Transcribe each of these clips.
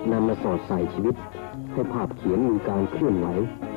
นำมาสอดใส่ชีวิต ให้ภาพเขียนมีการเคลื่อนไหว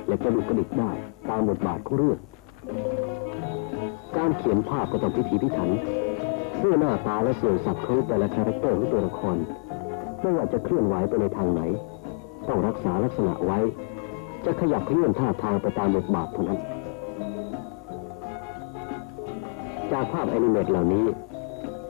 และกระดุกกระดิกได้ตามบทบาทของเรื่อง การเขียนภาพก็ต้องพิถีพิถันเพื่อหน้าตาและส่วนสัดของแต่ละ character ของตัวละครไม่ว่าจะเคลื่อนไหวไปในทางไหน ต้องรักษาลักษณะไว้ จะขยับเขยื่อนท่าทางไปตามบทบาทเท่านั้นจากภาพ animate เหล่านี้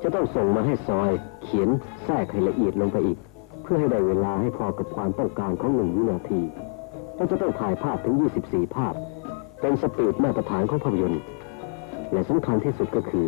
จะต้องส่งมาให้ซอย เขียนแทรกให้ละเอียดลงไปอีก เพื่อให้ได้เวลาให้พอกับความต้องการของหนึ่งวินาทีและจะต้องถ่ายภาพถึง 24 ภาพ เป็น speed มาตรฐานของภาพยนตร์ และสำคัญที่สุดก็คือ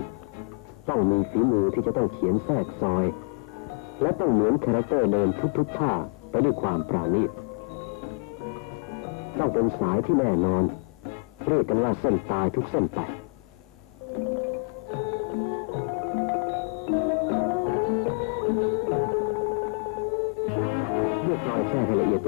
ต้องมีฝีมือที่จะต้องเขียนแทรกซอย และต้องเหมือน character เดิมทุกๆท่าไปด้วยความประณีตต้องเป็นสายที่แน่นอน เรียกกันว่าเส้นตายทุกเส้นไป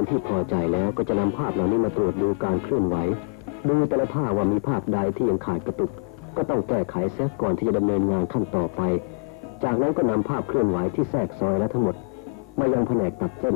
ที่พอใจแล้วก็จะนำภาพเหล่านี้มาตรวจดูการเคลื่อนไหว ดูแต่ละท่าว่ามีภาพใดที่ยังขาดกระตุก ก็ต้องแก้ไขเสียก่อนที่จะดำเนินงานขั้นต่อไป จากนั้นก็นำภาพเคลื่อนไหวที่แทรกซอยและทั้งหมด มายังแผนกตัดเส้น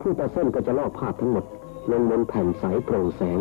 ผู้ตัดเส้นก็จะลอกภาพทั้งหมด ลงบนแผ่นใสโปร่งแสง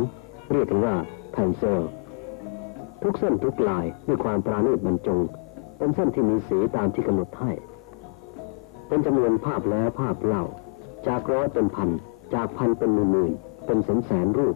เรียกกันว่าแผ่นเซลทุกเส้นทุกลายด้วยความปราณีตบรรจง เป็นเส้นที่มีสีตามที่กำหนดให้เป็นจำนวนภาพแล้วภาพเล่า จากร้อยเป็นพัน จากพันเป็นหมื่นเป็นแสนแสนรูป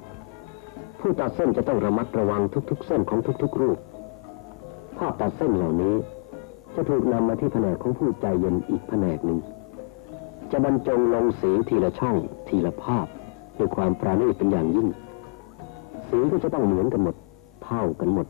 ผู้ตัดเส้นจะต้องระมัดระวังทุกๆ เส้นของทุกๆ รูป ภาพตัดเส้นเหล่านี้ จะถูกนำมาที่แผนกของผู้ใจเย็นอีกแผนกหนึ่ง จะบรรจงลงสีทีละช่อง ทีละภาพด้วยความปราณีตเป็นอย่างยิ่ง สีก็จะต้องเหมือนกันหมด เท่ากันหมด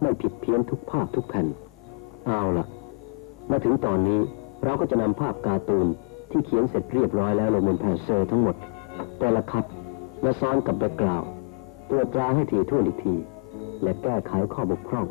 ไม่ผิดเพี้ยนทุกภาพทุกแผ่น เอาล่ะ มาถึงตอนนี้เราก็จะนำภาพการ์ตูน ที่เขียนเสร็จเรียบร้อยแล้วลงบนแผ่น cel ทั้งหมด แต่ละ cut มาซ้อนกับ background ตรวจตราให้ถี่ถ้วนอีกที และแก้ไขข้อบกพร่อง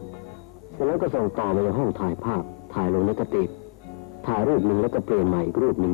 เสร็จแล้วก็ส่งต่อมายังห้องถ่ายภาพ ถ่ายลงในกระติกถ่ายรูปหนึ่งแล้วก็เปลี่ยนใหม่อีกรูปหนึ่ง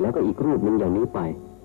แล้วก็อีกรูปหนึ่งอย่างนี้ไป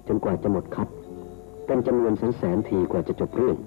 จนกว่าจะหมด cut เป็นจำนวนแสนแสนทีกว่าจะจบเรื่อง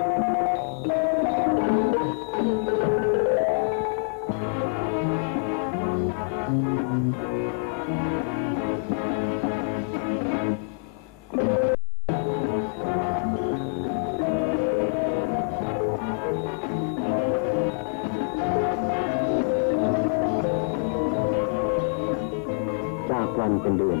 จากวันเป็นเดือน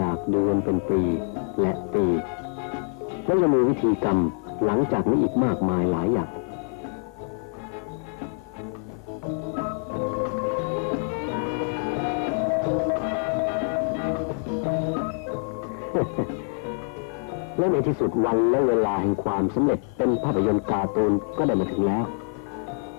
จากเดือนเป็นปีและปีแล้วยังมีวิธีกรรมหลังจากนี้อีกมากมายหลายอย่างและในที่สุดวันและเวลาแห่งความสำเร็จเป็นภาพยนตร์การ์ตูนก็ได้มาถึงแล้ว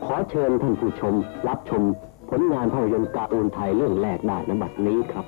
ขอเชิญท่านผู้ชมรับชม ผลงานภาพยนตร์การ์ตูนไทยเรื่องแรกได้นบัดนี้ครับ